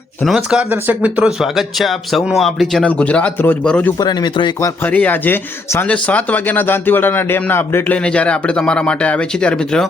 તો નમસ્કાર દર્શક મિત્રો, સ્વાગત છે આપ સૌનું આપણી ચેનલ ગુજરાત રોજ બરોજ ઉપર. અને મિત્રો, એકવાર ફરી આજે સાંજે સાત વાગ્યાના દાંતીવાડાના ડેમના અપડેટ લઈને જ્યારે આપણે તમારા માટે આવે છે ત્યારે મિત્રો,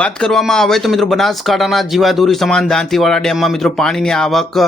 વાત કરવામાં આવે તો મિત્રો, બનાસકાંઠાના જીવાદોરી સમાન દાંતીવાડા ડેમમાં મિત્રો, પાણીની આવક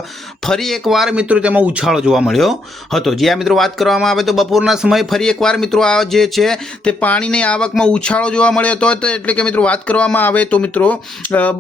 ફરી એકવાર મિત્રો તેમાં ઉછાળો જોવા મળ્યો હતો. જે આ મિત્રો વાત કરવામાં આવે તો બપોરના સમયે ફરી એકવાર મિત્રો આ જે છે તે પાણીની આવકમાં ઉછાળો જોવા મળ્યો હતો. એટલે કે મિત્રો, વાત કરવામાં આવે તો મિત્રો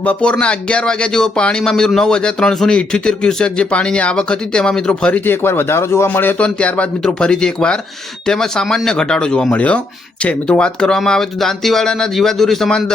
બપોરના અગિયાર વાગ્યા જેવો પાણીમાં મિત્રો નવ હજાર ત્રણસો ને ઇઠ્યોતેર ક્યુસેક જે પાણીની આવક હતી તેમાં મિત્રો ફરીથી એકવાર વધારો જોવા મળ્યો હતો અને ત્યારબાદ મિત્રો ફરીથી એકવાર તેમાં સામાન્ય ઘટાડો જોવા મળ્યો છે. મિત્રો વાત કરવામાં આવે તો દાંતીવાડાના જીવાદુરી સમાન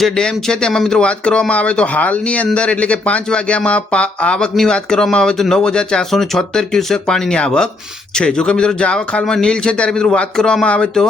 જે ડેમ છે તેમાં મિત્રો વાત કરવામાં આવે તો હાલની અંદર એટલે કે પાંચ વાગ્યામાં આવકની વાત કરવામાં આવે તો નવ હજાર ચારસો છોતેર ક્યુસેક પાણીની આવક છે. જોકે મિત્રો જાવક હાલમાં નીલ છે ત્યારે મિત્રો વાત કરવામાં આવે તો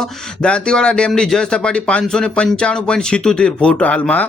દાંતીવાડા ડેમની જળ સપાટી પાંચસો પંચાણું પોઈન્ટ સિત્તોતેર ફૂટ હાલમાં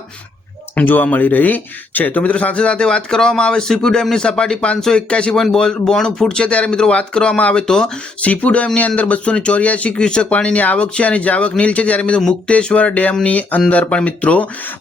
જોવા મળી રહી છે. તો મિત્રો સાથે સાથે વાત કરવામાં આવે, સીપુ ડેમની સપાટી પાંચસો એક્યાસી પોઈન્ટ બોણું ફૂટ છે. ત્યારે મિત્રો વાત કરવામાં આવે તો સીપુ ડેમની અંદર બસો ને ચોર્યાસી ક્યુસેક પાણીની આવક છે અને જાવક નીલ છે. ત્યારે મિત્રો મુક્તેશ્વર ડેમની અંદર પણ મિત્રો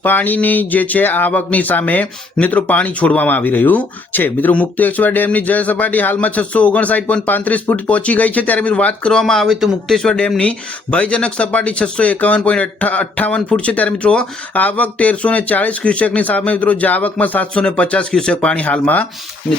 પાણીની જે છે આવકની સામે મિત્રો પાણી છોડવામાં આવી રહ્યું છે. મિત્રો મુક્તેશ્વર ડેમની જળ સપાટી હાલમાં છસો ઓગણસાઠ પોઈન્ટ પાંત્રીસ ફૂટ પહોંચી ગઈ છે. ત્યારે મિત્રો વાત કરવામાં આવે તો મુક્તેશ્વર ડેમની ભયજનક સપાટી છસો એકાવન પોઈન્ટ અઠ્ઠાવન ફૂટ છે. ત્યારે મિત્રો આવક તેરસો ને ચાળીસ ક્યુસેકની સામે મિત્રો જાવકમાં સાતસો ને પચાસ ક્યુસેક પાણી હાલમાં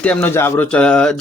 તેમનો જાવરો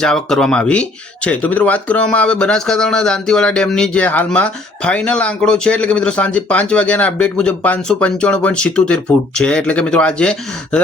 જાવક કરવામાં આવી છે. તો મિત્રો વાત કરવામાં આવે બનાસકાંઠાના દાંતીવાડા ડેમની જે હાલમાં ફાઇનલ આંકડો છે, એટલે કે મિત્રો સાંજે પાંચ વાગ્યાના અપડેટ મુજબ પાંચસો પંચાણું પોઈન્ટ સિત્તોતેર ફૂટ છે. એટલે કે મિત્રો આજે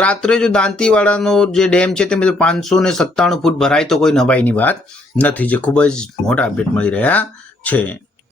રાત્રે જો દાંતીવાડાનો જે ડેમ છે, તે મિત્રો પાંચસો ને સત્તાણું ફૂટ ભરાય તો કોઈ નવાઈની વાત નથી. જે ખૂબ જ મોટા અપડેટ મળી રહ્યા છે.